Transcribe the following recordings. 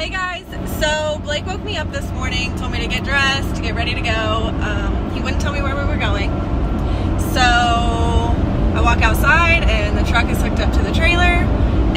Hey guys, so Blake woke me up this morning, told me to get dressed, to get ready to go. Um, he wouldn't tell me where we were going. So I walk outside and the truck is hooked up to the trailer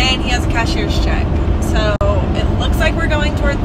and he has a cashier's check. So it looks like we're going towards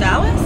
Dallas.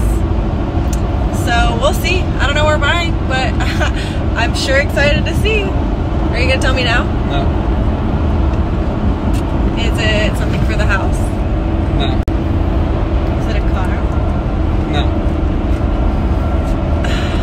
So we'll see. I don't know where we're buying, but I'm sure excited to see. Are you gonna tell me now? No. Is it something for the house? No. Is it a car? No.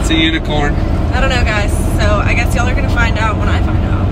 A unicorn. I don't know, guys. So I guess y'all are gonna find out when I find out.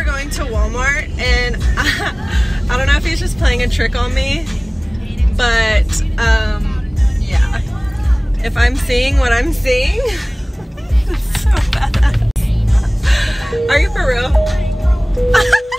Were going to Walmart, and I, I don't know if he's just playing a trick on me, but um, yeah. If I'm seeing what I'm seeing, so. Are you for real?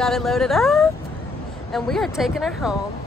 got it loaded up and we are taking her home.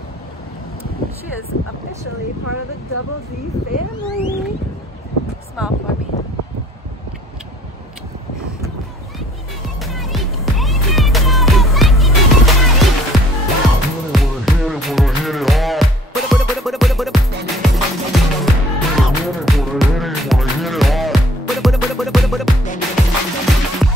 She is officially part of the Double D family. Smile for me.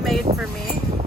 Made for me.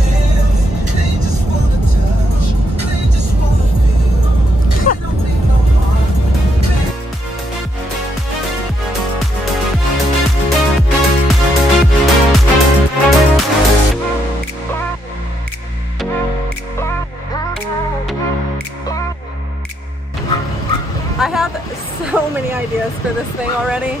For this thing already.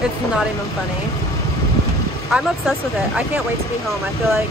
It's not even funny. I'm obsessed with it. I can't wait to be home. I feel like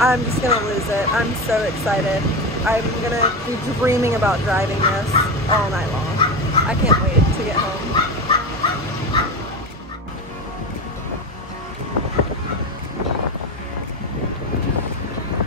I'm just gonna lose it. I'm so excited. I'm gonna be dreaming about driving this all night long. I can't wait to get home.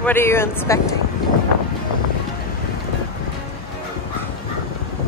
What are you inspecting?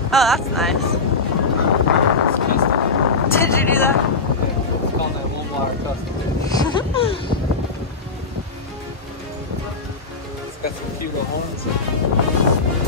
Oh, that's nice.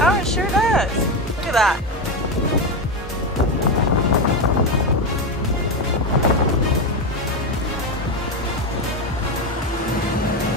Oh, it sure does. Look at that.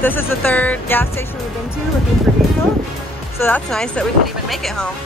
This is the third gas station we've been to looking for diesel. So that's nice that we can even make it home.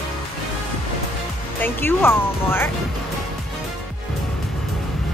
Thank you, Walmart.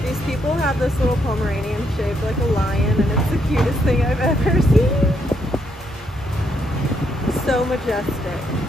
These people have this little Pomeranian shaped like a lion and it's the cutest thing I've ever seen. So majestic.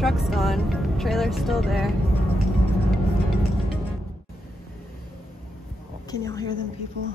Truck's gone, trailer's still there. Can y'all hear them people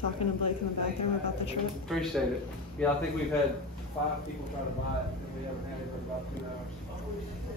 talking to Blake in the bathroom about the truck? Appreciate it. Yeah, I think we've had five people try to buy it, and we haven't had it for about two hours.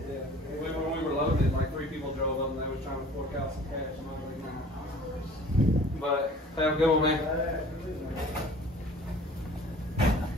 Yeah, when, when we were loading it, like three people drove up, and they was trying to fork out some cash, and I was like, no. But, have a good one, man.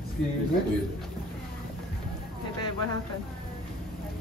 Excuse me. Hey babe, what happened?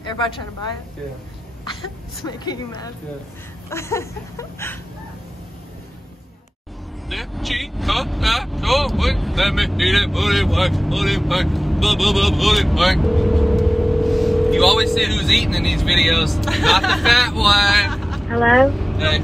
Everybody trying to buy it? Yeah, it's making you mad. yeah. Let me eat it, put it back, put it back, bu- bu- bu- put it back. You always see who's eating in these videos, not the fat one. Hello? Hey,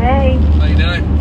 Hey, how you doing?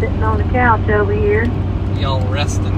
sitting on the couch over here. Y'all resting.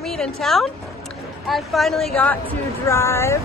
Meet in town. I finally got to drive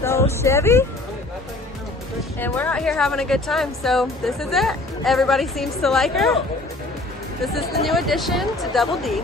the Chevy. And we're out here having a good time. So this is it. Everybody seems to like her. This is the new addition to Double D.